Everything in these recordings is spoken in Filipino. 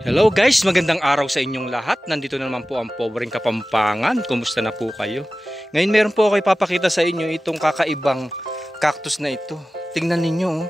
Hello guys, magandang araw sa inyong lahat. Nandito na naman po ang Pobreng Kapampangan. Kumusta na po kayo? Ngayon meron po ako ipapakita sa inyo itong kakaibang cactus na ito. Tingnan ninyo, oh.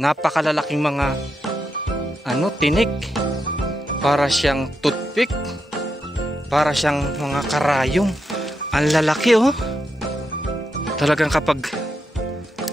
napakalalaking mga ano, tinik. Para siyang toothpick. Para siyang mga karayong. Ang lalaki oh. Talagang kapag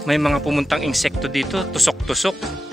may mga pumuntang insekto dito, tusok-tusok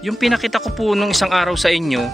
yung pinakita ko po nung isang araw sa inyo,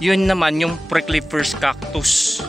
yun naman yung prickly first cactus.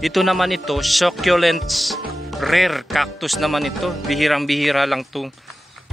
Ito naman ito, succulents rare cactus naman ito. Bihirang bihira lang tong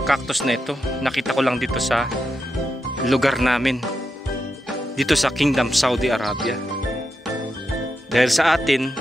cactus na ito. Nakita ko lang dito sa lugar namin. Dito sa Kingdom Saudi Arabia. Dahil sa atin,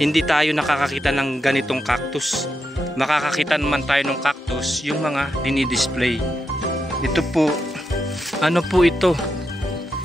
hindi tayo nakakakita ng ganitong cactus. Makakakita naman tayo ng cactus yung mga dinidisplay. Ito po ano po ito?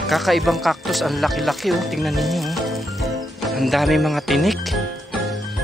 Kakaibang cactus, ang laki-laki oh. Tingnan ninyo oh. Ang dami mga tinik.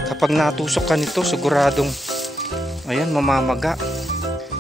Kapag natusok ka nito, siguradong ayan, mamamaga.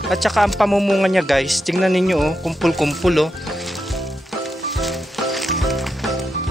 At saka ang pamumunga niya guys, tingnan ninyo oh, kumpul-kumpul oh.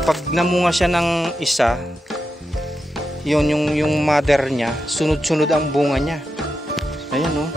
Pag namunga siya ng isa, yun yung, yung mother niya, sunod-sunod ang bunga niya. Ayan oh.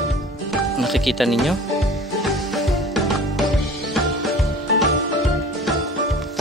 Nakikita ninyo?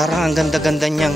Parang ang ganda-ganda niyang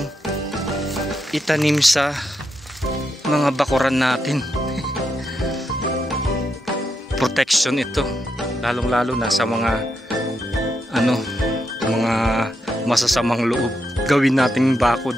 itanim sa mga bakuran natin. Protection ito. Lalong lalo na sa mga ano mga masasamang loob. Gawin nating bakod.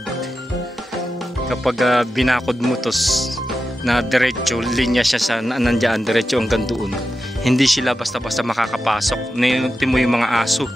Kapag uh, binakod mo tos na diretso linya siya sa nandiyan diretso hanggang doon. Hindi sila basta-basta makakapasok. Na mo yung mga aso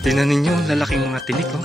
Tingnan ninyo, lalaking mga tinik oh.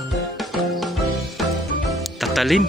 Tatalim.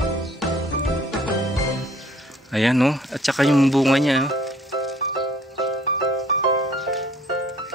Ayan oh, at saka yung bunga niya oh.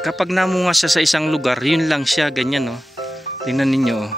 Kapag namunga siya sa isang lugar, yun lang siya, ganyan oh. Tingnan ninyo oh.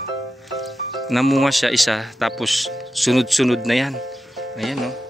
Namunga siya isa, tapos sunod-sunod na yan. Ayan oh.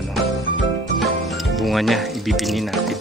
Ano bunga niya ibibini natin.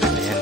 Ayan.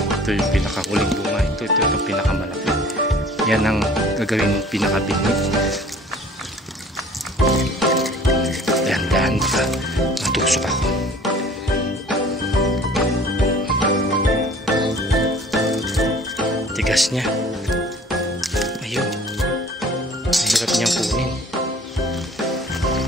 Ito yung pinakahuling bunga. Ito ito ito pinakamalaki. Yan ang gagawin pinakabini yan yan baka matusok ako. Tigas niya hirap niyang kunin.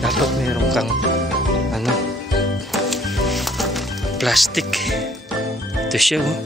Dapat meron kang ano plastic ito siya oh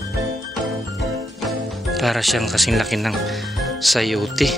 para siyang kasing laki ng sayote.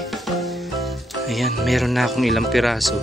Ayan meron na akong ilang piraso.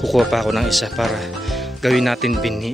Kukuha pa ako ng isa para gawin natin binhi.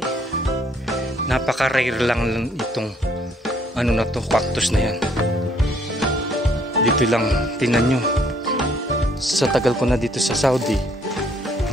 Napaka rare lang itong ano na to cactus na yan dito lang tingnan nyo. Sa tagal ko na dito sa Saudi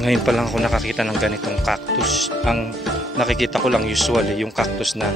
ngayon pa lang ako nakakita ng ganitong cactus. Ang nakikita ko lang usually yung cactus na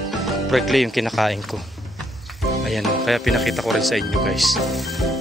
prickly yung kinakain ko. Ayan o kaya pinakita ko rin sa inyo guys.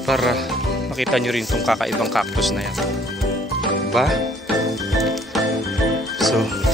Para makita nyo rin itong kakaibang cactus na yan. Diba? So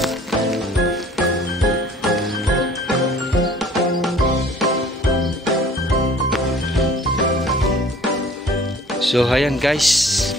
So ayan guys,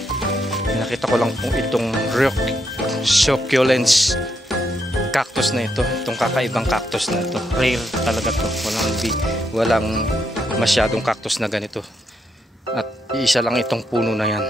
nakita ko lang po itong rock succulents cactus na ito, itong kakaibang cactus na ito. Rare talaga to, walang walang masyadong cactus na ganito. At isa lang itong puno na yan.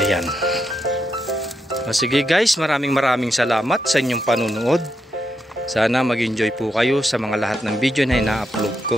Ayan. O sige guys, maraming maraming salamat sa inyong panunood. Sana mag-enjoy po kayo sa mga lahat ng video na ina-upload ko.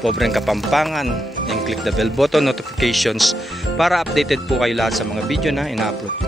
Pobreng Kapampangan and click the bell button notifications para updated po kayo lahat sa mga video na ina-upload ko.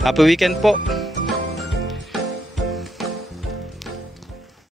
Happy weekend po!